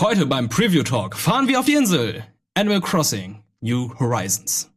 Heute beim Preview Talk fahren wir auf die Insel Animal Crossing New Horizons.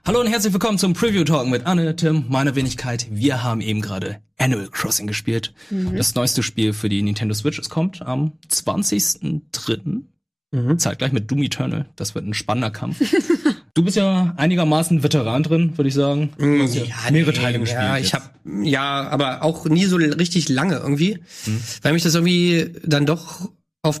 Hallo und herzlich willkommen zum Preview Talk mit Anne, Tim, meiner Wenigkeit. Wir haben eben gerade Animal Crossing gespielt. Mhm. Das neueste Spiel für die Nintendo Switch. Es kommt am 20.03. Mhm. Zeitgleich mit Doom Eternal. Das wird ein spannender Kampf. du bist ja einigermaßen Veteran drin, würde ich sagen. Hast ja, ja mehrere nee, Teile gespielt. Ja, ich habe ja, aber auch nie so richtig lange irgendwie, mhm. weil mich das irgendwie dann doch auf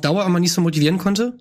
Dauer immer nicht so motivieren konnte.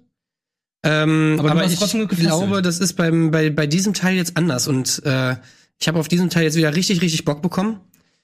Ähm, aber, aber ich glaube, das ist beim, bei, bei diesem Teil jetzt anders und äh, ich habe auf diesem Teil jetzt wieder richtig, richtig Bock bekommen.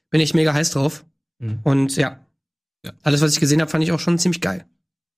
Bin ich mega heiß drauf. Mhm. Und ja, ja, alles, was ich gesehen habe, fand ich auch schon ziemlich geil.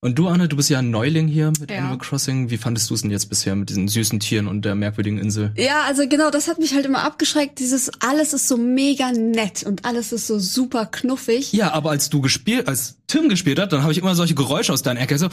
Und du, Anne, du bist ja ein Neuling hier mit ja. Animal Crossing. Wie fandest du es denn jetzt bisher mit diesen süßen Tieren und der merkwürdigen Insel? Ja, also genau, das hat mich halt immer abgeschreckt. Dieses alles ist so mega nett und alles ist so super knuffig. Ja, aber als du gespielt, als Tim gespielt hat, dann habe ich immer solche Geräusche aus deiner Ecke so, ah,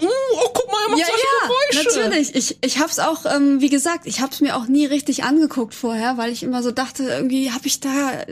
mm, oh, guck mal, er macht ja, solche ja, Geräusche. Natürlich. Ich, ich hab's auch, ähm, wie gesagt, ich hab's mir auch nie richtig angeguckt vorher, weil ich immer so dachte, irgendwie habe ich da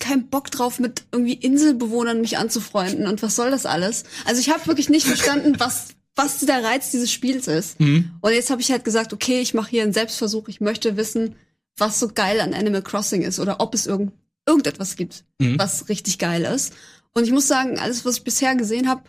keinen Bock drauf, mit irgendwie Inselbewohnern mich anzufreunden und was soll das alles? Also ich habe wirklich nicht verstanden, was was der Reiz dieses Spiels ist. Mhm. Und jetzt habe ich halt gesagt, okay, ich mache hier einen Selbstversuch. Ich möchte wissen, was so geil an Animal Crossing ist oder ob es irgend, irgendetwas gibt, mhm. was richtig geil ist. Und ich muss sagen, alles, was ich bisher gesehen habe,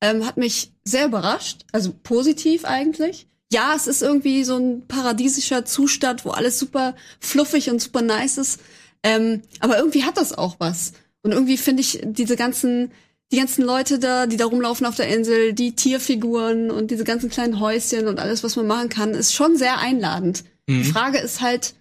ähm, hat mich sehr überrascht, also positiv eigentlich. Ja, es ist irgendwie so ein paradiesischer Zustand, wo alles super fluffig und super nice ist. Ähm, aber irgendwie hat das auch was. Und irgendwie finde ich diese ganzen, die ganzen Leute da, die da rumlaufen auf der Insel, die Tierfiguren und diese ganzen kleinen Häuschen und alles, was man machen kann, ist schon sehr einladend. Mhm. Die Frage ist halt,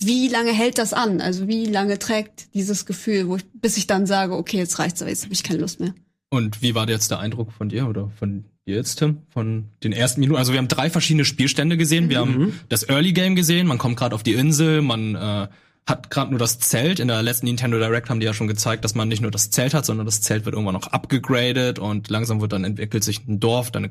wie lange hält das an? Also wie lange trägt dieses Gefühl, wo ich, bis ich dann sage, okay, jetzt reicht's, aber jetzt habe ich keine Lust mehr. Und wie war jetzt der Eindruck von dir oder von dir jetzt, Tim? Von den ersten Minuten? Also wir haben drei verschiedene Spielstände gesehen. Wir mhm. haben das Early Game gesehen. Man kommt gerade auf die Insel. Man äh, hat gerade nur das Zelt. In der letzten Nintendo Direct haben die ja schon gezeigt, dass man nicht nur das Zelt hat, sondern das Zelt wird irgendwann noch abgegradet und langsam wird dann entwickelt sich ein Dorf, dann eine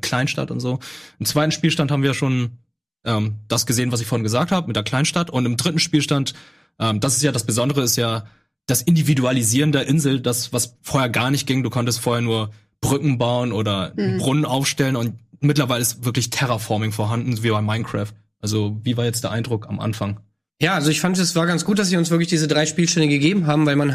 Kleinstadt und so. Im zweiten Spielstand haben wir schon ähm, das gesehen, was ich vorhin gesagt habe, mit der Kleinstadt. Und im dritten Spielstand, ähm, das ist ja das Besondere, ist ja das Individualisieren der Insel, das, was vorher gar nicht ging. Du konntest vorher nur Brücken bauen oder mhm. Brunnen aufstellen und mittlerweile ist wirklich Terraforming vorhanden, wie bei Minecraft. Also, wie war jetzt der Eindruck am Anfang? Ja, also ich fand es war ganz gut, dass sie uns wirklich diese drei Spielstände gegeben haben, weil man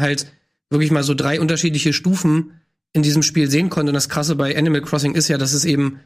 halt wirklich mal so drei unterschiedliche Stufen in diesem Spiel sehen konnte. Und das Krasse bei Animal Crossing ist ja, dass es eben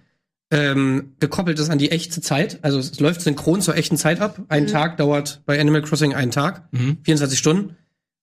ähm, gekoppelt ist an die echte Zeit. Also es läuft synchron zur echten Zeit ab. Ein mhm. Tag dauert bei Animal Crossing einen Tag, mhm. 24 Stunden.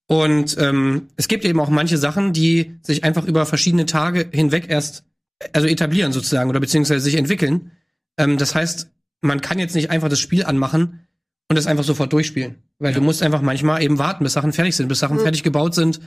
Und ähm, es gibt eben auch manche Sachen, die sich einfach über verschiedene Tage hinweg erst also etablieren sozusagen oder beziehungsweise sich entwickeln. Ähm, das heißt, man kann jetzt nicht einfach das Spiel anmachen und es einfach sofort durchspielen, weil ja. du musst einfach manchmal eben warten, bis Sachen fertig sind, bis Sachen mhm. fertig gebaut sind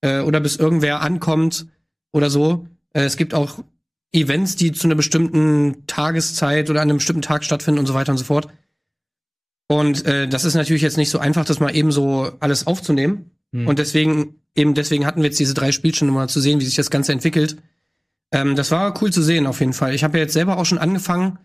äh, oder bis irgendwer ankommt oder so. Äh, es gibt auch Events, die zu einer bestimmten Tageszeit oder an einem bestimmten Tag stattfinden und so weiter und so fort. Und äh, das ist natürlich jetzt nicht so einfach, das mal eben so alles aufzunehmen. Hm. Und deswegen, eben deswegen hatten wir jetzt diese drei Spielstunden, um mal zu sehen, wie sich das Ganze entwickelt. Ähm, das war cool zu sehen, auf jeden Fall. Ich habe ja jetzt selber auch schon angefangen,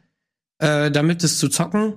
äh, damit es zu zocken.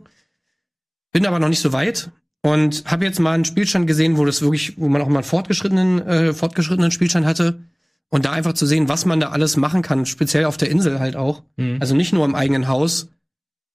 Bin aber noch nicht so weit. Und habe jetzt mal einen Spielstand gesehen, wo das wirklich, wo man auch mal einen fortgeschrittenen, äh, fortgeschrittenen Spielstand hatte. Und da einfach zu sehen, was man da alles machen kann, speziell auf der Insel halt auch. Mhm. Also nicht nur im eigenen Haus,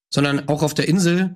sondern auch auf der Insel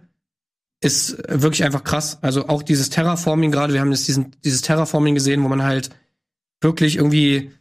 ist wirklich einfach krass. Also auch dieses Terraforming gerade, wir haben jetzt diesen, dieses Terraforming gesehen, wo man halt wirklich irgendwie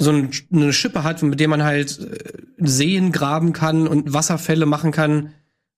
so ein, eine Schippe hat, mit der man halt äh, Seen graben kann und Wasserfälle machen kann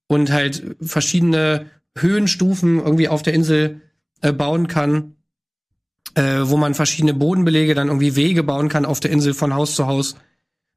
und halt verschiedene Höhenstufen irgendwie auf der Insel äh, bauen kann, äh, wo man verschiedene Bodenbelege, dann irgendwie Wege bauen kann auf der Insel von Haus zu Haus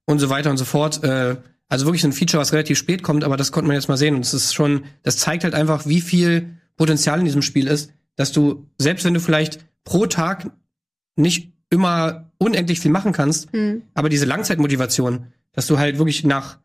und so weiter und so fort. Äh, also wirklich ein Feature, was relativ spät kommt, aber das konnte man jetzt mal sehen. Und es ist schon, das zeigt halt einfach, wie viel Potenzial in diesem Spiel ist, dass du, selbst wenn du vielleicht pro Tag nicht immer unendlich viel machen kannst, mhm. aber diese Langzeitmotivation, dass du halt wirklich nach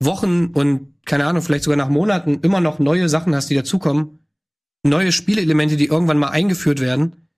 Wochen und keine Ahnung, vielleicht sogar nach Monaten immer noch neue Sachen hast, die dazukommen, neue Spielelemente, die irgendwann mal eingeführt werden.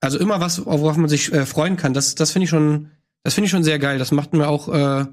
Also immer was, worauf man sich äh, freuen kann. Das, das finde ich schon, das finde ich schon sehr geil. Das macht mir auch äh,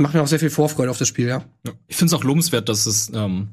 macht mir auch sehr viel Vorfreude auf das Spiel, ja. ja. Ich finde es auch lobenswert, dass es ähm,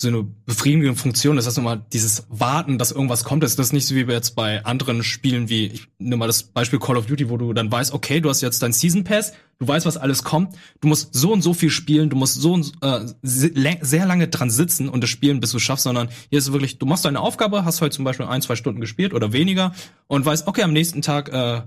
so eine befriedigende Funktion. Das heißt immer dieses Warten, dass irgendwas kommt. Das ist nicht so wie jetzt bei anderen Spielen wie, ich nehme mal das Beispiel Call of Duty, wo du dann weißt, okay, du hast jetzt dein Season Pass, du weißt, was alles kommt. Du musst so und so viel spielen, du musst so und, äh, sehr lange dran sitzen und das Spielen, bis du schaffst, sondern hier ist wirklich, du machst deine Aufgabe, hast heute zum Beispiel ein, zwei Stunden gespielt oder weniger und weißt, okay, am nächsten Tag äh,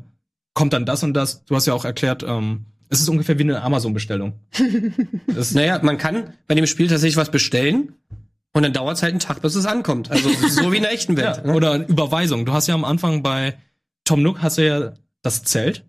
kommt dann das und das. Du hast ja auch erklärt, ähm, es ist ungefähr wie eine Amazon-Bestellung. naja, man kann bei dem Spiel tatsächlich was bestellen und dann dauert es halt einen Tag, bis es ankommt. Also so wie in der echten Welt. Ja, ne? Oder Überweisung. Du hast ja am Anfang bei Tom Nook hast du ja das Zelt.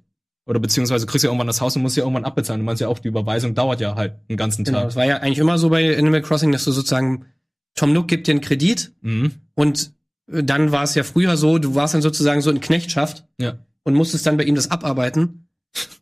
Oder beziehungsweise kriegst du ja irgendwann das Haus und musst ja irgendwann abbezahlen. Du meinst ja auch, die Überweisung dauert ja halt einen ganzen Tag. Genau, das war ja eigentlich immer so bei Animal Crossing, dass du sozusagen, Tom Nook gibt dir einen Kredit mhm. und dann war es ja früher so, du warst dann sozusagen so in Knechtschaft ja. und musstest dann bei ihm das abarbeiten.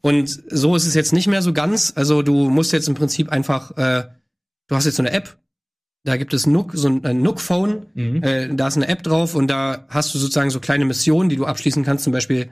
Und so ist es jetzt nicht mehr so ganz. Also du musst jetzt im Prinzip einfach, äh, du hast jetzt so eine App, da gibt es Nook, so ein, ein Nook-Phone, mhm. äh, da ist eine App drauf und da hast du sozusagen so kleine Missionen, die du abschließen kannst, zum Beispiel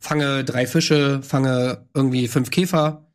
fange drei Fische, fange irgendwie fünf Käfer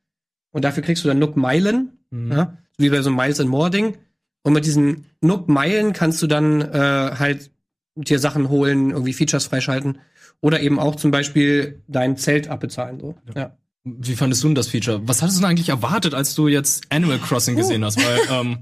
und dafür kriegst du dann Nook-Meilen, mhm. ja, wie bei so einem Miles and More Ding. Und mit diesen Nook-Meilen kannst du dann äh, halt dir Sachen holen, irgendwie Features freischalten oder eben auch zum Beispiel dein Zelt abbezahlen. So. Ja. ja. Wie fandest du denn das Feature? Was hattest du denn eigentlich erwartet, als du jetzt Animal Crossing gesehen hast? Weil ähm,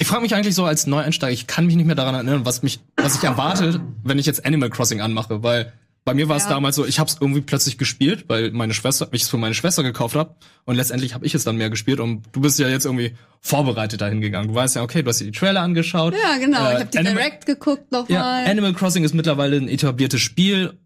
ich frage mich eigentlich so als Neueinsteiger, ich kann mich nicht mehr daran erinnern, was mich, was ich erwarte, wenn ich jetzt Animal Crossing anmache, weil bei mir war es ja. damals so, ich habe es irgendwie plötzlich gespielt, weil meine Schwester, ich es für meine Schwester gekauft habe und letztendlich habe ich es dann mehr gespielt und du bist ja jetzt irgendwie vorbereitet dahin gegangen. Du weißt ja, okay, du hast dir die Trailer angeschaut. Ja, genau, äh, ich habe die Animal, Direct geguckt nochmal. Ja, Animal Crossing ist mittlerweile ein etabliertes Spiel.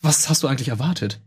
Was hast du eigentlich erwartet?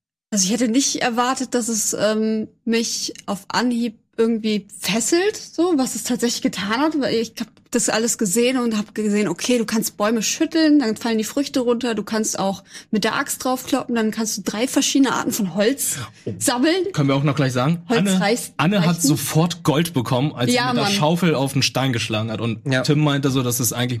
Also ich hätte nicht erwartet, dass es ähm, mich auf Anhieb irgendwie fesselt, so was es tatsächlich getan hat. Weil ich habe das alles gesehen und habe gesehen, okay, du kannst Bäume schütteln, dann fallen die Früchte runter. Du kannst auch mit der Axt draufkloppen, dann kannst du drei verschiedene Arten von Holz oh. sammeln. Können wir auch noch gleich sagen. Holz Anne, reißt, Anne hat sofort Gold bekommen, als ja, sie mit der Schaufel auf den Stein geschlagen hat. Und ja. Tim meinte so, das ist eigentlich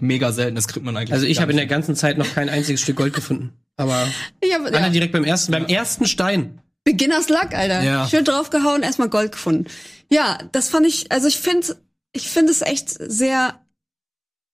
mega selten. Das kriegt man eigentlich. Also ich habe in der ganzen Zeit noch kein einziges Stück Gold gefunden. Aber hab, Anne ja. direkt beim ersten, beim ersten Stein. Beginners Luck, Alter. Ja. Schön draufgehauen, erstmal Gold gefunden. Ja, das fand ich, also ich finde, ich finde es echt sehr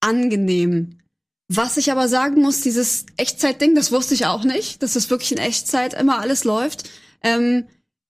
angenehm. Was ich aber sagen muss, dieses Echtzeit-Ding, das wusste ich auch nicht, dass das wirklich in Echtzeit immer alles läuft, ähm,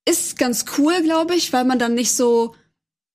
ist ganz cool, glaube ich, weil man dann nicht so,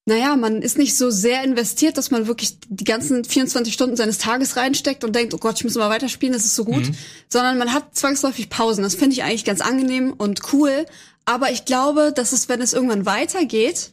naja, man ist nicht so sehr investiert, dass man wirklich die ganzen 24 Stunden seines Tages reinsteckt und denkt, oh Gott, ich muss mal weiterspielen, das ist so gut, mhm. sondern man hat zwangsläufig Pausen. Das finde ich eigentlich ganz angenehm und cool. Aber ich glaube, dass es, wenn es irgendwann weitergeht,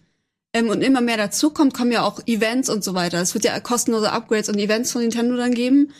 ähm, und immer mehr dazu kommt, kommen ja auch Events und so weiter. Es wird ja kostenlose Upgrades und Events von Nintendo dann geben.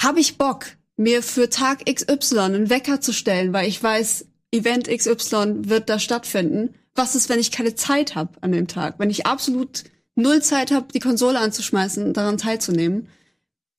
Habe ich Bock, mir für Tag XY einen Wecker zu stellen, weil ich weiß, Event XY wird da stattfinden. Was ist, wenn ich keine Zeit habe an dem Tag? Wenn ich absolut null Zeit habe, die Konsole anzuschmeißen und daran teilzunehmen.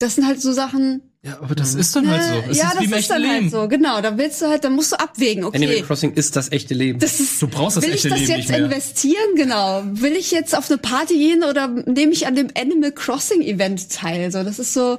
Das sind halt so Sachen, ja, aber das ist dann halt so. Es ja, ist das ist dann halt Leben. halt so. Genau, da willst du halt, da musst du abwägen. Okay, Animal Crossing ist das echte Leben. Das ist, du brauchst das echte Leben Will ich das jetzt investieren? Genau. Will ich jetzt auf eine Party gehen oder nehme ich an dem Animal Crossing Event teil? So, das ist so,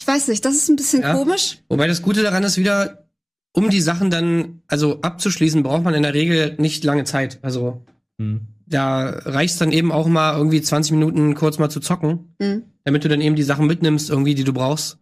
ich weiß nicht, das ist ein bisschen ja. komisch. Wobei das Gute daran ist wieder, um die Sachen dann also abzuschließen, braucht man in der Regel nicht lange Zeit. Also hm. da reicht dann eben auch mal irgendwie 20 Minuten kurz mal zu zocken, hm. damit du dann eben die Sachen mitnimmst, irgendwie, die du brauchst.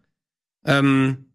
Ähm,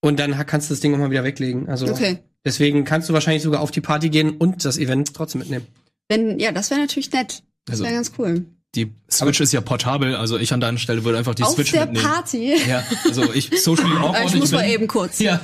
und dann kannst du das Ding auch mal wieder weglegen. Also okay. deswegen kannst du wahrscheinlich sogar auf die Party gehen und das Event trotzdem mitnehmen. Wenn, ja, das wäre natürlich nett. Das also, wäre ganz cool. Die Switch Aber ist ja portabel, also ich an deiner Stelle würde einfach die auf Switch der mitnehmen. Party. Ja, also ich socially awkward. ich muss mal eben kurz. Ja.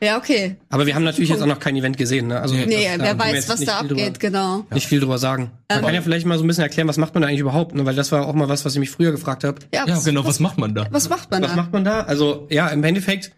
Ja, okay. Aber wir haben natürlich jetzt auch noch kein Event gesehen, ne? Also nee, das, wer weiß, was da abgeht, drüber, genau. Nicht viel drüber sagen. Man kann ja vielleicht mal so ein bisschen erklären, was macht man da eigentlich überhaupt, ne? Weil das war auch mal was, was ich mich früher gefragt habe. Ja, ja, genau, was macht man da? Was macht man was da? Was macht man da? Also, ja, im Endeffekt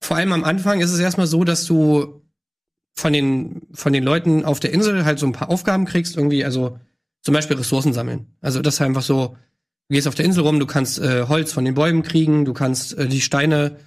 vor allem am Anfang ist es erstmal so, dass du von den, von den Leuten auf der Insel halt so ein paar Aufgaben kriegst, irgendwie, also zum Beispiel Ressourcen sammeln. Also das ist einfach so, du gehst auf der Insel rum, du kannst äh, Holz von den Bäumen kriegen, du kannst äh, die Steine,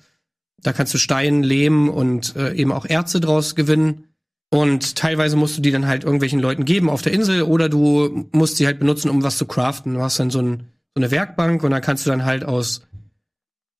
da kannst du Stein, Lehm und äh, eben auch Erze draus gewinnen. Und teilweise musst du die dann halt irgendwelchen Leuten geben auf der Insel oder du musst sie halt benutzen, um was zu craften. Du hast dann so, ein, so eine Werkbank und dann kannst du dann halt aus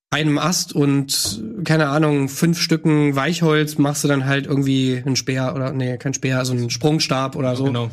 einem Ast und keine Ahnung, fünf Stücken Weichholz machst du dann halt irgendwie einen Speer oder nee, kein Speer, also einen Sprungstab oder so. Genau.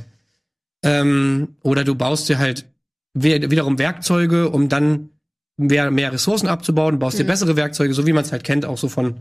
Ähm, oder du baust dir halt wiederum Werkzeuge, um dann mehr, mehr Ressourcen abzubauen, baust dir Mhm. bessere Werkzeuge, so wie man es halt kennt, auch so von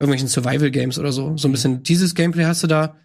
irgendwelchen Survival-Games oder so. So ein bisschen dieses Gameplay hast du da.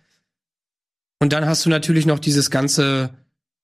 Und dann hast du natürlich noch dieses ganze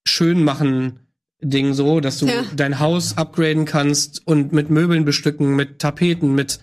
Schönmachen-Ding so, dass du Ja. dein Haus upgraden kannst und mit Möbeln bestücken, mit Tapeten, mit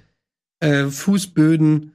äh, Fußböden,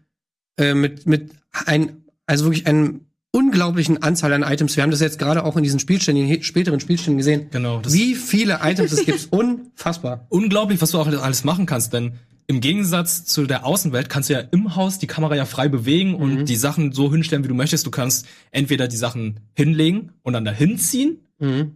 äh, mit, mit ein, also wirklich einen unglaublichen Anzahl an Items. Wir haben das jetzt gerade auch in diesen Spielständen, späteren Spielständen gesehen. Genau. Das Wie viele Items es gibt, unfassbar. unglaublich, was du auch alles machen kannst, denn im Gegensatz zu der Außenwelt kannst du ja im Haus die Kamera ja frei bewegen und die Sachen so hinstellen, wie du möchtest. Du kannst entweder die Sachen hinlegen und dann dahin ziehen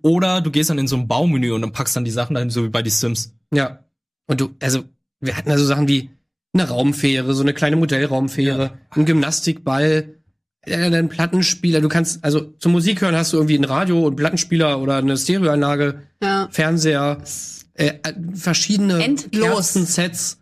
oder du gehst dann in so ein Baumenü und dann packst dann die Sachen dahin, so wie bei die Sims. Ja. Und du, also, wir hatten also Sachen wie eine Raumfähre, so eine kleine Modellraumfähre, ein Gymnastikball, äh, einen Plattenspieler. Du kannst, also zum Musik hören hast du irgendwie ein Radio und Plattenspieler oder eine Stereoanlage, Ja. Fernseher, äh, äh, verschiedene. Kerzensets.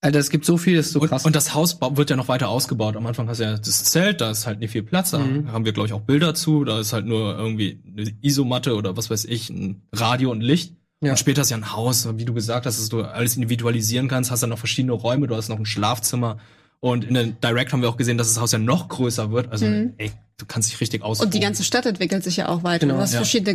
Alter, es gibt so viel, das ist so Und, krass. und das Haus wird ja noch weiter ausgebaut. Am Anfang hast du ja das Zelt, da ist halt nicht viel Platz. Da Mhm. haben wir, glaube ich, auch Bilder zu. Da ist halt nur irgendwie eine Isomatte oder was weiß ich, ein Radio und Licht. Ja. Und später ist ja ein Haus, wie du gesagt hast, dass du alles individualisieren kannst. Hast dann noch verschiedene Räume, du hast noch ein Schlafzimmer. Und in der Direct haben wir auch gesehen, dass das Haus ja noch größer wird. Also, ey, du kannst dich richtig aus. Mhm. Und die ganze Stadt entwickelt sich ja auch weiter. Genau, du hast ja. verschiedene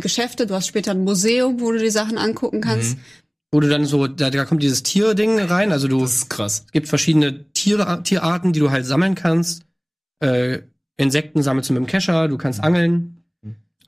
Geschäfte, du hast später ein Museum, wo du die Sachen angucken kannst. Wo du dann so, da, da kommt dieses Tierding rein, also du, Das ist krass. es gibt verschiedene Tiere, Tierarten, die du halt sammeln kannst. Äh, Insekten sammelst du mit dem Kescher, du kannst angeln,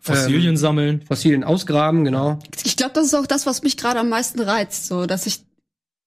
Fossilien Ähm, sammeln. Fossilien ausgraben, genau. Ich glaube, das ist auch das, was mich gerade am meisten reizt, so dass ich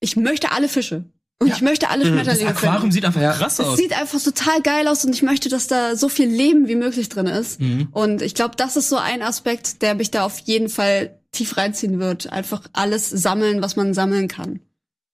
ich möchte alle Fische und ich möchte alle Mhm. Das Schmetterlinge Aquarium finden. sieht einfach Ja. krass Es aus. sieht einfach total geil aus und ich möchte, dass da so viel Leben wie möglich drin ist. Mhm. Und ich glaube, das ist so ein Aspekt, der mich da auf jeden Fall tief reinziehen wird. Einfach alles sammeln, was man sammeln kann.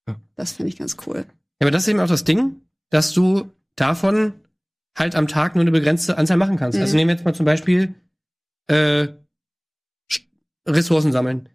Ja. Das finde ich ganz cool. Ja, aber das ist eben auch das Ding, dass du davon halt am Tag nur eine begrenzte Anzahl machen kannst. Mhm. Also nehmen wir jetzt mal zum Beispiel äh, Ressourcen sammeln.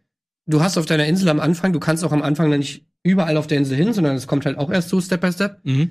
Du hast auf deiner Insel am Anfang, du kannst auch am Anfang dann nicht überall auf der Insel hin, sondern es kommt halt auch erst so Step by Step. Mhm.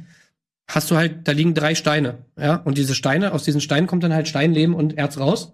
Hast du halt, da liegen drei Steine, ja, und diese Steine, aus diesen Steinen kommt dann halt Steinleben und Erz raus.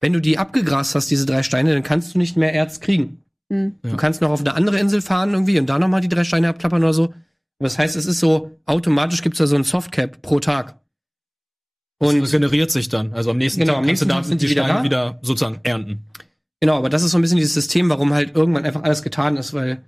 Wenn du die abgegrast hast, diese drei Steine, dann kannst du nicht mehr Erz kriegen. Mhm. Ja. Du kannst noch auf eine andere Insel fahren irgendwie und da noch mal die drei Steine abklappern oder so. Das heißt, es ist so, automatisch gibt's da so ein Softcap pro Tag. Und Und generiert sich dann. Also am nächsten Genau, Tag am kannst du nächsten da Tag sind die die wieder Steine da. wieder sozusagen ernten. Genau, aber das ist so ein bisschen dieses System, warum halt irgendwann einfach alles getan ist, weil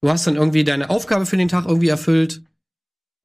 du hast dann irgendwie deine Aufgabe für den Tag irgendwie erfüllt.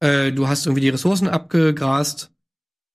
Äh, du hast irgendwie die Ressourcen abgegrast.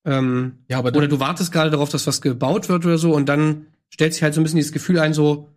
Ähm, Ja, aber oder du wartest gerade darauf, dass was gebaut wird oder so und dann stellt sich halt so ein bisschen dieses Gefühl ein, so,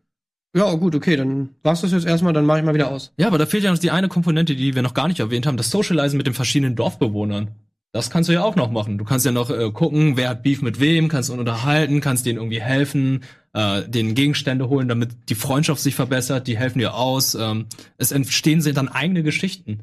ja, gut, okay, dann war's das jetzt erstmal, dann mache ich mal wieder aus. ja, aber da fehlt ja noch die eine Komponente, die wir noch gar nicht erwähnt haben, das Socializen mit den verschiedenen Dorfbewohnern. Das kannst du ja auch noch machen. Du kannst ja noch äh, gucken, wer hat Beef mit wem, kannst ihn unterhalten, kannst denen irgendwie helfen, äh, denen Gegenstände holen, damit die Freundschaft sich verbessert, die helfen dir aus. Ähm, es entstehen dann eigene Geschichten.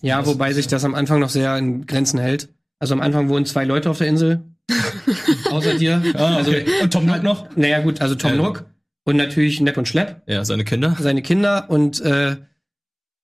Ja, Das wobei sich das am Anfang noch sehr in Grenzen hält. Also am Anfang wohnen zwei Leute auf der Insel. Außer dir. Also, Und Tom Nook noch? naja, gut, also Tom Ähm. Nook und natürlich Nepp und Schlepp, Ja, seine Kinder. seine Kinder und äh,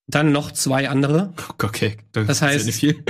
dann noch zwei andere. Okay, Das ist heißt- ja nicht viel.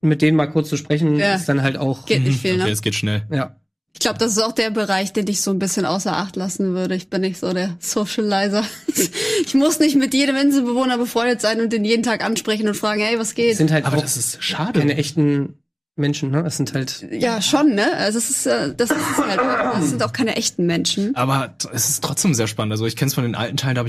Mit denen mal kurz zu sprechen, Ja. ist dann halt auch. Geht nicht viel, okay, ne? es geht schnell. Ja. Ich glaube, das ist auch der Bereich, den ich so ein bisschen außer Acht lassen würde. Ich bin nicht so der Socializer. Ich muss nicht mit jedem Inselbewohner befreundet sein und den jeden Tag ansprechen und fragen, hey, was Es geht? sind halt Aber auch das ist schade. keine echten Menschen, ne? Es sind halt. Ja, schon, ne? Also es ist, äh, das ist es halt. Das sind auch keine echten Menschen. Aber es ist trotzdem sehr spannend. Also ich kenne es von den alten Teilen, da habe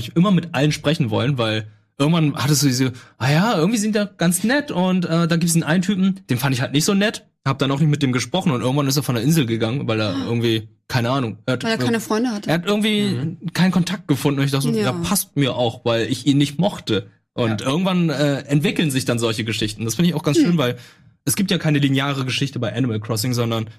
ich immer mit allen sprechen wollen, weil irgendwann hattest du diese, ah ja, irgendwie sind die ganz nett und äh, da gibt's einen einen Typen, den fand ich halt nicht so nett, hab dann auch nicht mit dem gesprochen und irgendwann ist er von der Insel gegangen, weil er irgendwie, keine Ahnung, er hat, Weil er keine Freunde hatte. er hat irgendwie keinen Kontakt gefunden und ich dachte so, ja. Ja. passt mir auch, weil ich ihn nicht mochte. Und irgendwann äh, entwickeln sich dann solche Geschichten. Das finde ich auch ganz schön, weil es gibt ja keine lineare Geschichte bei Animal Crossing, sondern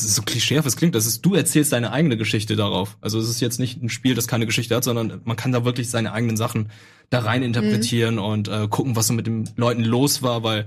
es ist so klischeehaft, es klingt, das ist, du erzählst deine eigene Geschichte darauf. Also es ist jetzt nicht ein Spiel, das keine Geschichte hat, sondern man kann da wirklich seine eigenen Sachen da rein interpretieren und äh, gucken, was so mit den Leuten los war, weil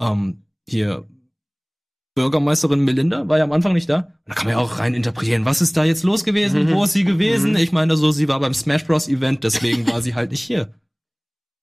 ähm, hier Bürgermeisterin Melinda war ja am Anfang nicht da. Und da kann man ja auch rein interpretieren, was ist da jetzt los gewesen, Mhm. wo ist sie gewesen? Mhm. Ich meine so, sie war beim Smash Bros. Event, deswegen war sie halt nicht hier.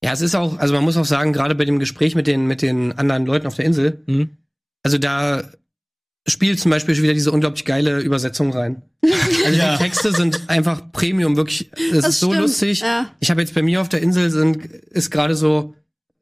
Ja, es ist auch, also man muss auch sagen, gerade bei dem Gespräch mit den, mit den anderen Leuten auf der Insel, Mhm. also da Spiel zum Beispiel wieder diese unglaublich geile Übersetzung rein. Also Ja. die Texte sind einfach Premium, wirklich. Das, Das ist so stimmt, lustig. ja. Ich habe jetzt bei mir auf der Insel sind, ist gerade so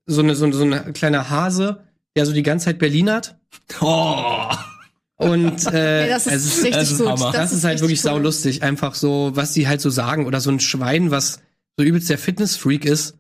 so eine so, eine- so eine kleine Hase, der so die ganze Zeit Berlinert. Oh. Und äh, Ey, das ist es ist, richtig es ist gut. Hammer. das, ist halt wirklich cool. saulustig. Einfach so, was die halt so sagen. Oder so ein Schwein, was so übelst der Fitnessfreak ist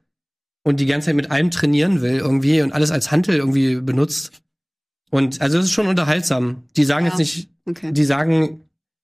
und die ganze Zeit mit allem trainieren will irgendwie und alles als Hantel irgendwie benutzt. Und also es ist schon unterhaltsam. Die sagen Ja. jetzt nicht, Okay. die sagen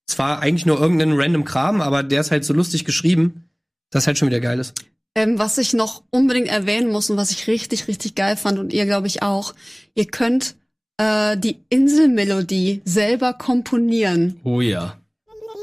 zwar eigentlich nur irgendeinen random Kram, aber der ist halt so lustig geschrieben, dass halt schon wieder geil ist. Ähm, was ich noch unbedingt erwähnen muss und was ich richtig, richtig geil fand und ihr, glaube ich, auch, ihr könnt äh, die Inselmelodie selber komponieren. Oh ja.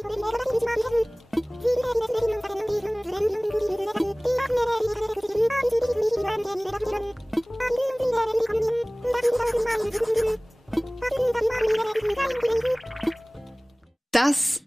Das,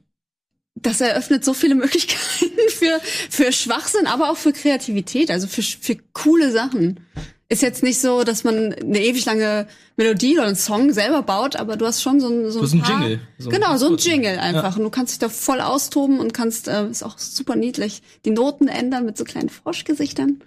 das eröffnet so viele Möglichkeiten für, für Schwachsinn, aber auch für Kreativität, also für, für coole Sachen. Ist jetzt nicht so, dass man eine ewig lange Melodie oder einen Song selber baut, aber du hast schon so ein, so Du hast einen paar- Jingle. So ein genau, so ein. Jingle einfach. Und du kannst dich da voll austoben und kannst, äh, ist auch super niedlich, die Noten ändern mit so kleinen Froschgesichtern.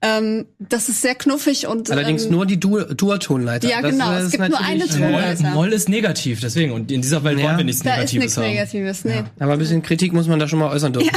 Ähm, das ist sehr knuffig und Allerdings ähm, nur die Du- Dualtonleiter. Ja, Das- genau. das Es ist gibt nur eine natürlich, Ton- Moll, ist negativ, deswegen. Und in dieser Welt Ja. wollen wir nichts da ist Negatives nichts haben. Negatives. Nee. Aber ein bisschen Kritik muss man da schon mal äußern dürfen.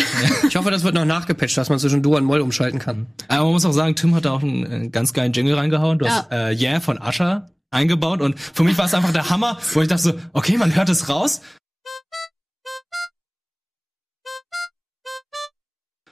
Ich hoffe, das wird noch nachgepatcht, dass man zwischen Dur und Moll umschalten kann. Aber man muss auch sagen, Tim hat da auch einen, äh, ganz geilen Jingle reingehauen. Du hast äh, Yeah von Usher eingebaut und für mich war es einfach der Hammer, wo ich dachte so, okay, man hört es raus.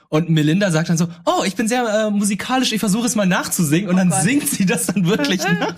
Und Melinda sagt dann so, oh, ich bin sehr äh, musikalisch, ich versuche es mal nachzusingen. Und dann Gott. singt sie das dann wirklich nach.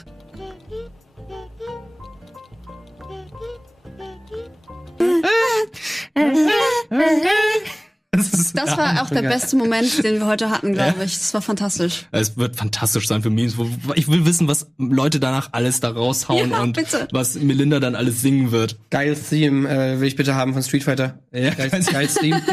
Das, Das war auch der beste Moment, den wir heute hatten, glaube ich. Das war fantastisch. Es wird fantastisch sein für Memes. Ich will wissen, was Leute danach alles da raushauen Ja, und bitte. was Melinda dann alles singen wird. Geiles Theme äh, will ich bitte haben von Street Fighter. Ja. Geiles, geiles Theme.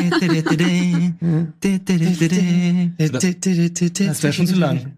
Das wäre schon zu lang.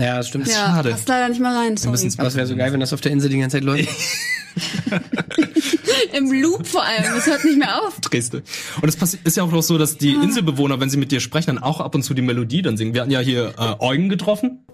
Ja, das stimmt. Ja, schade. passt leider nicht mal rein. Sorry. Aber es wäre so geil, wenn das auf der Insel die ganze Zeit läuft. Im Loop vor allem. Es hört nicht mehr auf. Dresde. Und es ist ja auch noch so, dass die Inselbewohner, wenn sie mit dir sprechen, dann auch ab und zu die Melodie dann singen. Wir hatten ja hier äh, Eugen getroffen.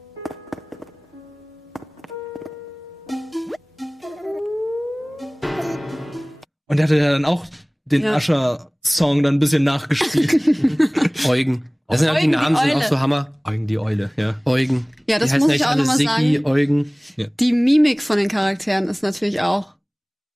Und der hatte ja dann auch den Ja. Usher-Song dann ein bisschen nachgespielt. Eugen. Das sind auch die Eugen, die Namen sind auch so Hammer. Eugen die Eule, ja. Eugen. Ja, das die muss ich auch alle noch mal Siggi, sagen. Eugen. Die Mimik von den Charakteren ist natürlich auch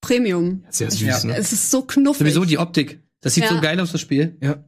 Premium. Sehr süß, Ja. ne? Es ist so knuffig. Sowieso die Optik. Das sieht Ja. so geil aus, das Spiel. Ja.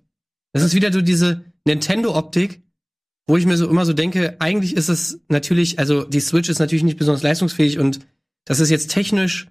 Das ist wieder so diese Nintendo-Optik, wo ich mir so immer so denke, eigentlich ist es natürlich, also die Switch ist natürlich nicht besonders leistungsfähig und das ist jetzt technisch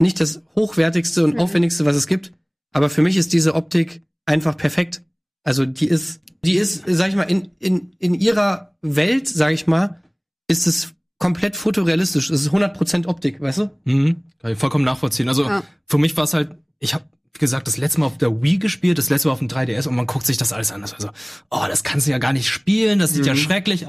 nicht das hochwertigste und Mhm. aufwendigste, was es gibt. Aber für mich ist diese Optik einfach perfekt. Also die ist, die ist, sag ich mal, in, in, in ihrer Welt, sag ich mal, ist es komplett fotorealistisch. Es ist 100% Optik, weißt du? Mhm. Kann ich vollkommen nachvollziehen. Also Ja. für mich war es halt, ich habe wie gesagt, das letzte Mal auf der Wii gespielt, das letzte Mal auf dem 3DS und man guckt sich das alles an. Das war so, oh, das kannst du ja gar nicht spielen, das sieht ja schrecklich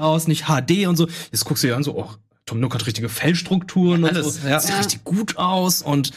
aus, nicht HD und so. Jetzt guckst du dir an, so, oh, Tom Nook hat richtige Fellstrukturen und Alles, so. ja. Das sieht Ja. richtig gut aus und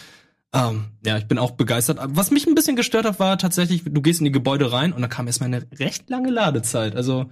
ähm, ja, ich bin auch begeistert. Was mich ein bisschen gestört hat, war tatsächlich, du gehst in die Gebäude rein und da kam erstmal eine recht lange Ladezeit. Also,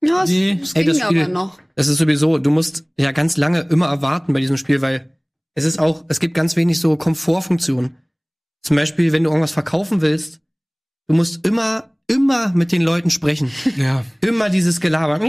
Ja, es, Nee. es Ey, ging das Spiel- aber noch. Es ist sowieso, du musst ja ganz lange immer erwarten bei diesem Spiel, weil es ist auch, es gibt ganz wenig so Komfortfunktionen. Zum Beispiel, wenn du irgendwas verkaufen willst, du musst immer, immer mit den Leuten sprechen. ja. Immer dieses Gelaber.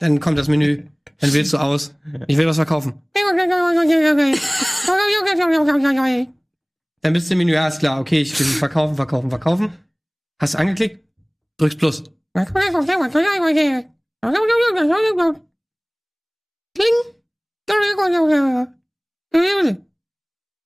Dann kommt das Menü, dann wählst du aus. Ich will was verkaufen. Dann bist du im Menü, ja, ist klar, okay, ich will verkaufen, verkaufen, verkaufen. Hast du angeklickt, drückst Plus.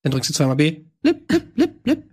Dann drückst du zweimal B. Blip, blip, blip, blip.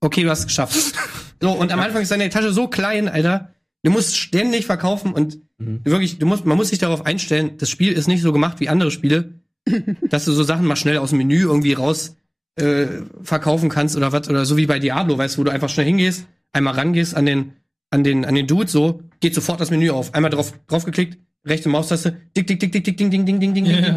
Okay, du hast es geschafft. So, und am Anfang ist deine Tasche so klein, Alter. Du musst ständig verkaufen und wirklich, du musst, man muss sich darauf einstellen, das Spiel ist nicht so gemacht wie andere Spiele, dass du so Sachen mal schnell aus dem Menü irgendwie raus äh, verkaufen kannst oder was, oder so wie bei Diablo, weißt du, wo du einfach schnell hingehst, einmal rangehst an den, an den, an den Dude, so, geht sofort das Menü auf. Einmal drauf, drauf geklickt, rechte Maustaste, dick, dick, dick, dick, dick, ding, ding, ding, ding, ding, ding, ding,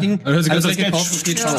ding. Also Alles das direkt Geld- gekauft und geht Ja.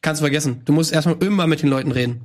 Kannst vergessen. Du musst erstmal immer mit den Leuten reden.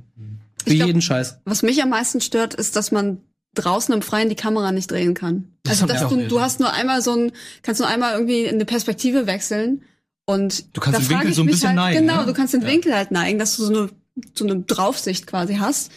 Für glaub- jeden Scheiß. Was mich am meisten stört, ist, dass man draußen im Freien die Kamera nicht drehen kann. Das also dass du, du hast nur einmal so ein, kannst nur einmal irgendwie eine Perspektive wechseln und Du kannst da den Winkel so ein bisschen halt, neigen, Genau, ne? du kannst den Ja. Winkel halt neigen, dass du so eine, so eine Draufsicht quasi hast.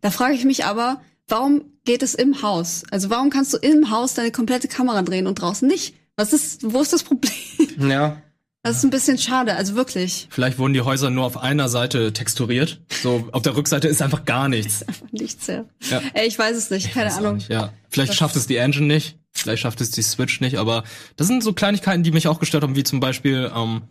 Da frage ich mich aber, warum geht es im Haus? Also warum kannst du im Haus deine komplette Kamera drehen und draußen nicht? Was ist, wo ist das Problem? Ja. Das ist ein bisschen schade, also wirklich. Vielleicht wurden die Häuser nur auf einer Seite texturiert. So, auf der Rückseite ist einfach gar nichts. Einfach nichts, ja. Ja. Ey, ich weiß es nicht, keine Ahnung. Nicht, ja. Vielleicht Das- schafft es die Engine nicht, vielleicht schafft es die Switch nicht, aber das sind so Kleinigkeiten, die mich auch gestört haben, wie zum Beispiel, ähm,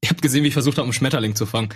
ich habe gesehen, wie ich versucht habe, einen Schmetterling zu fangen.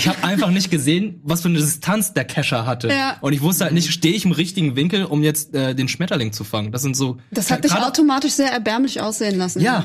Ich habe einfach nicht gesehen, was für eine Distanz der Cacher hatte. Ja. Und ich wusste halt nicht, stehe ich im richtigen Winkel, um jetzt äh, den Schmetterling zu fangen. Das sind so. Das hat dich automatisch sehr erbärmlich aussehen lassen. Ja.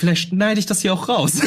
Vielleicht schneide ich das hier auch raus.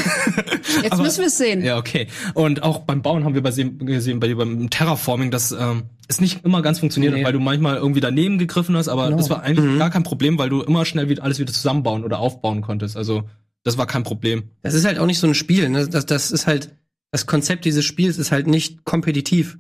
Jetzt Aber- müssen wir es sehen. Ja, okay. Und auch beim Bauen haben wir bei, gesehen, bei, beim Terraforming, dass ähm, es nicht immer ganz funktioniert hat, Nee. weil du manchmal irgendwie daneben gegriffen hast, aber Genau. das war eigentlich Mhm. gar kein Problem, weil du immer schnell wieder alles wieder zusammenbauen oder aufbauen konntest. Also das war kein Problem. Das ist halt auch nicht so ein Spiel. Ne? Das, das ist halt, das Konzept dieses Spiels ist halt nicht kompetitiv.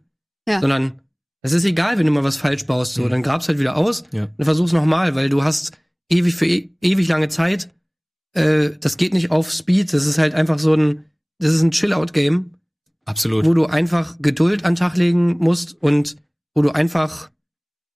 Ja. Sondern es ist egal, wenn du mal was falsch baust. So, Mhm. dann grabst halt wieder aus Ja. und versuch's nochmal, weil du hast ewig für e ewig lange Zeit. Äh, das geht nicht auf Speed. Das ist halt einfach so ein, das ist ein Chill-Out-Game, Absolut. wo du einfach Geduld an den Tag legen musst und wo du einfach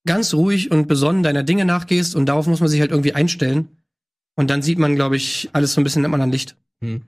ganz ruhig und besonnen deiner Dinge nachgehst und darauf muss man sich halt irgendwie einstellen. Und dann sieht man, glaube ich, alles so ein bisschen im anderen Licht. Hm.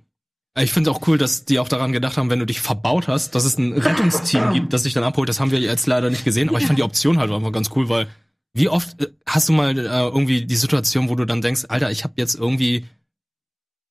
Ich finde auch cool, dass die auch daran gedacht haben, wenn du dich verbaut hast, dass es ein Rettungsteam gibt, das dich dann abholt. Das haben wir jetzt leider nicht gesehen, aber ich fand die Option halt einfach ganz cool, weil wie oft äh, hast du mal äh, irgendwie die Situation, wo du dann denkst, Alter, ich habe jetzt irgendwie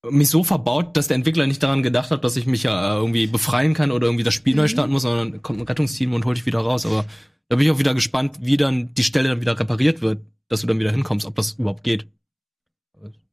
mich so verbaut, dass der Entwickler nicht daran gedacht hat, dass ich mich ja äh, irgendwie befreien kann oder irgendwie das Spiel neu starten muss, sondern dann kommt ein Rettungsteam und holt dich wieder raus. Aber da bin ich auch wieder gespannt, wie dann die Stelle dann wieder repariert wird, dass du dann wieder hinkommst, ob das überhaupt geht.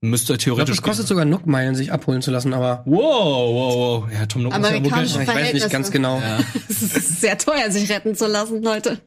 Müsste Ich glaube, theoretisch. das kostet sogar Nook-Meilen, sich abholen zu lassen, aber Wow, wow, wow. Ja, Tom Nook muss ja wohl ich weiß nicht ganz genau. Ja. Es ist sehr teuer, sich retten zu lassen, Leute.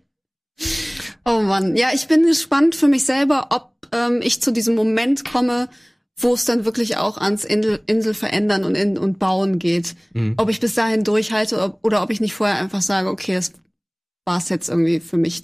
Oh Mann. Ja, ich bin gespannt für mich selber, ob ähm, ich zu diesem Moment komme, wo es dann wirklich auch ans Insel, Insel verändern und, in, und bauen geht. Mhm. Ob ich bis dahin durchhalte ob, oder ob ich nicht vorher einfach sage, okay, das war's jetzt irgendwie für mich.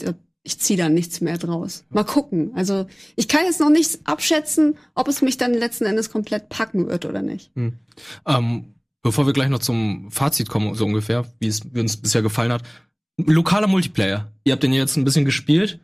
Ich ziehe da nichts mehr draus. Mal gucken. Also ich kann jetzt noch nicht abschätzen, ob es mich dann letzten Endes komplett packen wird oder nicht. Ähm, bevor wir gleich noch zum Fazit kommen, so ungefähr, wie es wie uns bisher gefallen hat. Lokaler Multiplayer. Ihr habt den jetzt ein bisschen gespielt.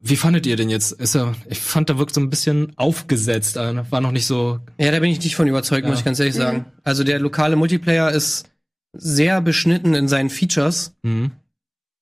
Wie fandet ihr den jetzt? Ist er, ich fand, der wirkt so ein bisschen aufgesetzt. War noch nicht so. Ja, da bin ich nicht von überzeugt, Ja. muss ich ganz ehrlich sagen. Also der lokale Multiplayer ist sehr beschnitten in seinen Features. Mhm.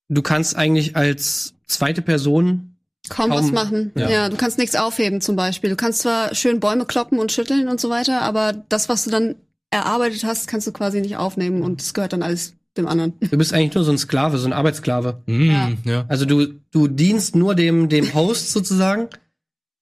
Du kannst eigentlich als zweite Person Kaum, Kaum- was machen. ja. Ja. du kannst nichts aufheben zum Beispiel. Du kannst zwar schön Bäume kloppen und schütteln und so weiter, aber das, was du dann erarbeitet hast, kannst du quasi nicht aufnehmen und es gehört dann alles dem anderen. Du bist eigentlich nur so ein Sklave, so ein Arbeitssklave. Mhm, Ja. ja. Also du, du dienst nur dem, dem Host sozusagen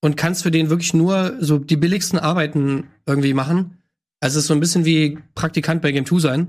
und kannst für den wirklich nur so die billigsten Arbeiten irgendwie machen. Also es ist so ein bisschen wie Praktikant bei Game 2 sein.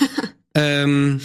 ähm,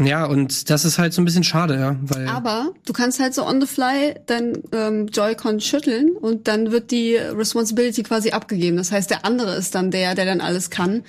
ja, und das ist halt so ein bisschen schade, ja. Weil Aber du kannst halt so on the fly dein ähm, Joy-Con schütteln und dann wird die Responsibility quasi abgegeben. Das heißt, der andere ist dann der, der dann alles kann.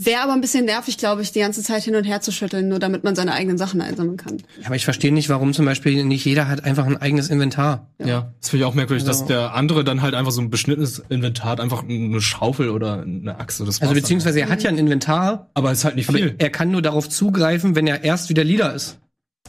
Wäre aber ein bisschen nervig, glaube ich, die ganze Zeit hin und her zu schütteln, nur damit man seine eigenen Sachen einsammeln kann. aber ich verstehe nicht, warum zum Beispiel nicht jeder hat einfach ein eigenes Inventar. Ja, das finde ich auch merkwürdig, dass Ja. der andere dann halt einfach so ein beschnittenes Inventar hat, einfach eine Schaufel oder eine Axt. Das Also beziehungsweise er hat ja ein Inventar. Aber es ist halt nicht viel. er kann nur darauf zugreifen, wenn er erst wieder Leader ist.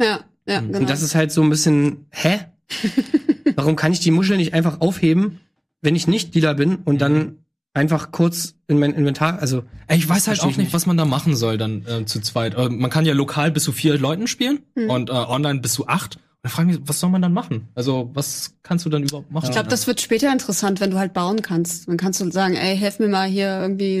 Ja, ja, genau. Und das ist halt so ein bisschen, hä? Warum kann ich die Muschel nicht einfach aufheben, wenn ich nicht Dealer bin und dann einfach kurz in mein Inventar, also Ich weiß halt auch ich nicht, nicht. was man da machen soll dann äh, zu zweit. Äh, man kann ja lokal bis zu vier Leuten spielen Mhm. und äh, online bis zu acht. Und da frage ich mich, was soll man dann machen? Also, was kannst du dann überhaupt machen? ich glaube, das wird später interessant, wenn du halt bauen kannst. Dann kannst du sagen, ey, helf mir mal hier irgendwie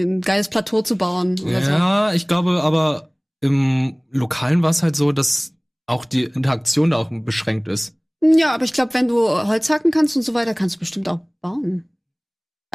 ein geiles Plateau zu bauen oder so. Ja, ich glaube aber im Lokalen war es halt so, dass auch die Interaktion da auch beschränkt ist. Ja, aber ich glaube, wenn du Holz hacken kannst und so weiter, kannst du bestimmt auch bauen.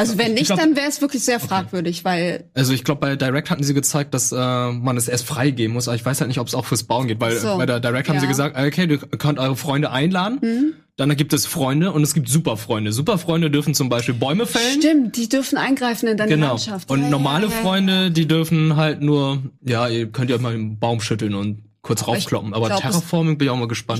Also wenn nicht, glaub- dann wäre es wirklich sehr fragwürdig, weil Also ich glaube, bei Direct hatten sie gezeigt, dass äh, man es erst freigeben muss, aber ich weiß halt nicht, ob es auch fürs Bauen geht, weil So. bei der Direct haben Ja. sie gesagt, okay, du könnt eure Freunde einladen, hm? dann gibt es Freunde und es gibt Superfreunde. Superfreunde dürfen zum Beispiel Bäume fällen. stimmt, die dürfen eingreifen in deine Genau. Landschaft. Und Ja, normale ja. Freunde, die dürfen halt nur, ja, ihr könnt ja mal einen Baum schütteln und kurz Aber ich raufkloppen. Aber glaub, Terraforming bin ich auch mal gespannt,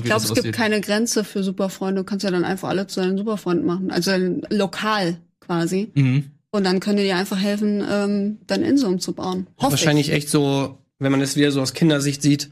Ich wie glaube, das es gibt aussieht. keine Grenze für Superfreunde. Du kannst ja dann einfach alle zu deinen Superfreunden machen. Also äh, lokal quasi. Mhm. Und dann können die dir einfach helfen, ähm, deine Insel umzubauen. Hoffe Wahrscheinlich echt so, wenn man es wieder so aus Kindersicht sieht,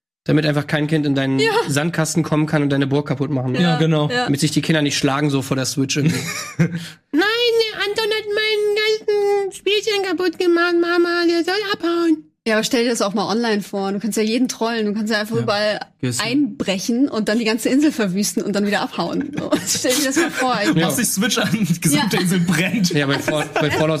damit einfach kein Kind in deinen Sandkasten kommen kann und deine Burg kaputt machen. ich. Ja, genau. Ja. Damit sich die Kinder nicht schlagen so vor der Switch irgendwie. Nein, der Anton hat meinen ganzen Spielchen kaputt gemacht, Mama. Der soll abhauen. Ja, aber stell dir das auch mal online vor. Du kannst ja jeden trollen. Du kannst ja einfach überall Gehst du- einbrechen und dann die ganze Insel verwüsten und dann wieder abhauen. So. Stell dir das mal vor. Ich, Du machst die Switch an, die gesamte Ja. Insel brennt. ja, bei, Fall- bei Fallout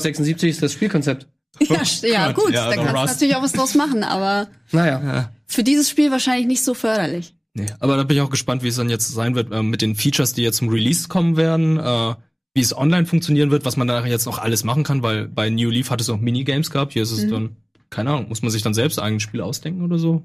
76 ist das Spielkonzept. ja, st- ja, gut, ja, da kannst du natürlich auch was draus machen, aber Naja. für dieses Spiel wahrscheinlich nicht so förderlich. Nee, aber da bin ich auch gespannt, wie es dann jetzt sein wird äh, mit den Features, die jetzt zum Release kommen werden, äh, wie es online funktionieren wird, was man da jetzt noch alles machen kann, weil bei New Leaf hat es auch Minigames gehabt. Hier ist es Mhm. dann, keine Ahnung, muss man sich dann selbst ein Spiel ausdenken oder so?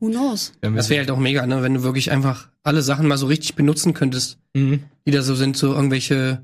Who knows? Das wäre halt auch mega, ne, wenn du wirklich einfach alle Sachen mal so richtig benutzen könntest. Mhm. die da so sind, so irgendwelche,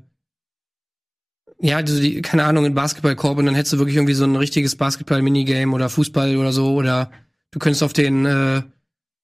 ja, so die, keine Ahnung, in Basketballkorb und dann hättest du wirklich irgendwie so ein richtiges Basketball-Minigame oder Fußball oder so oder du könntest auf den, äh,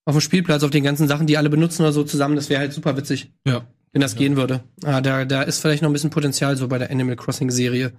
auf dem Spielplatz, auf den ganzen Sachen, die alle benutzen oder so zusammen, das wäre halt super witzig, Ja. wenn das gehen würde. Ah, da, da ist vielleicht noch ein bisschen Potenzial so bei der Animal Crossing-Serie.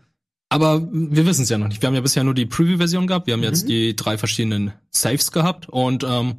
Aber wir wissen es ja noch nicht. Wir haben ja bisher nur die Preview-Version gehabt. Wir haben Mhm. jetzt die drei verschiedenen Saves gehabt. Und ähm,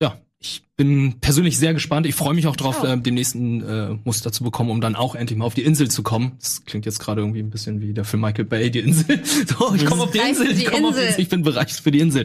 ja, ich bin persönlich sehr gespannt. Ich freue mich auch drauf, Ja. äh, den nächsten äh, Muster zu bekommen, um dann auch endlich mal auf die Insel zu kommen. Das klingt jetzt gerade irgendwie ein bisschen wie der Film Michael Bay, die Insel. So, ich komme auf die Insel, für ich die komme auf die Insel. Insel, ich bin bereit für die Insel.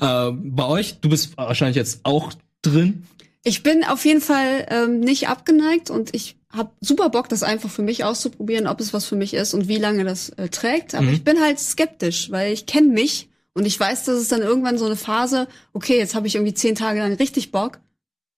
Äh, bei euch, du bist wahrscheinlich jetzt auch drin. Ich bin auf jeden Fall ähm, nicht abgeneigt und ich habe super Bock, das einfach für mich auszuprobieren, ob es was für mich ist und wie lange das äh, trägt. Aber Mhm. ich bin halt skeptisch, weil ich kenne mich und ich weiß, dass es dann irgendwann so eine Phase, okay, jetzt habe ich irgendwie zehn Tage lang richtig Bock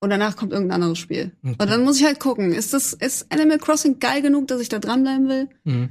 und danach kommt irgendein anderes Spiel. Okay. Und dann muss ich halt gucken, ist das ist Animal Crossing geil genug, dass ich da dranbleiben will? Mhm.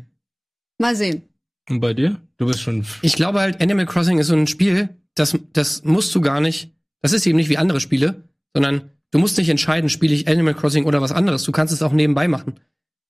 Mal sehen. Und bei dir? Du bist schon. Ich glaube halt, Animal Crossing ist so ein Spiel, das, das musst du gar nicht, das ist eben nicht wie andere Spiele, sondern du musst nicht entscheiden, spiele ich Animal Crossing oder was anderes. Du kannst es auch nebenbei machen.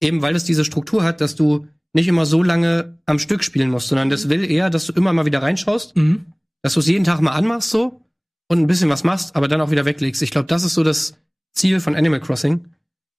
Eben weil es diese Struktur hat, dass du nicht immer so lange am Stück spielen musst, sondern das will eher, dass du immer mal wieder reinschaust, Mhm. dass du es jeden Tag mal anmachst so und ein bisschen was machst, aber dann auch wieder weglegst. Ich glaube, das ist so das Ziel von Animal Crossing.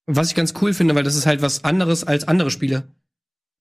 Was ich ganz cool finde, weil das ist halt was anderes als andere Spiele,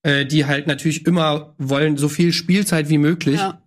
äh, die halt natürlich immer wollen, so viel Spielzeit wie möglich. Ja.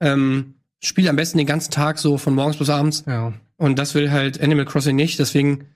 Ähm, spiel am besten den ganzen Tag so von morgens bis abends. Ja. Und das will halt Animal Crossing nicht. Deswegen,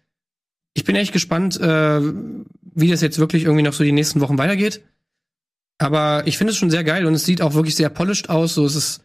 ich bin echt gespannt, äh, wie das jetzt wirklich irgendwie noch so die nächsten Wochen weitergeht. Aber ich finde es schon sehr geil und es sieht auch wirklich sehr polished aus. So, es ist,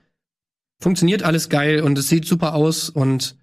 funktioniert alles geil und es sieht super aus und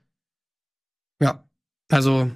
ja, also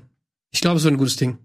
ich glaube, es wird ein gutes Ding.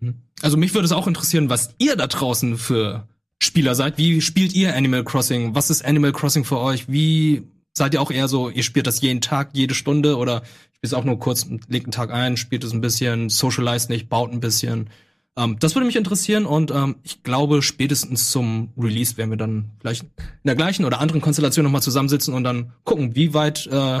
Also mich würde es auch interessieren, was ihr da draußen für Spieler seid. Wie spielt ihr Animal Crossing? Was ist Animal Crossing für euch? Wie seid ihr auch eher so, ihr spielt das jeden Tag, jede Stunde oder spielt es auch nur kurz, legt einen Tag ein, spielt es ein bisschen, socialize nicht, baut ein bisschen. Ähm, das würde mich interessieren und ähm, ich glaube, spätestens zum Release werden wir dann gleich in der gleichen oder anderen Konstellation nochmal zusammensitzen und dann gucken, wie weit äh,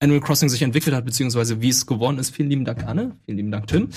Animal Crossing sich entwickelt hat, beziehungsweise wie es geworden ist. Vielen lieben Dank, Anne. Vielen lieben Dank, Tim.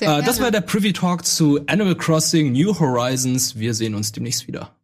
Äh, das war der Privy Talk zu Animal Crossing New Horizons. Wir sehen uns demnächst wieder.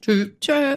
Tschüss. Tschö.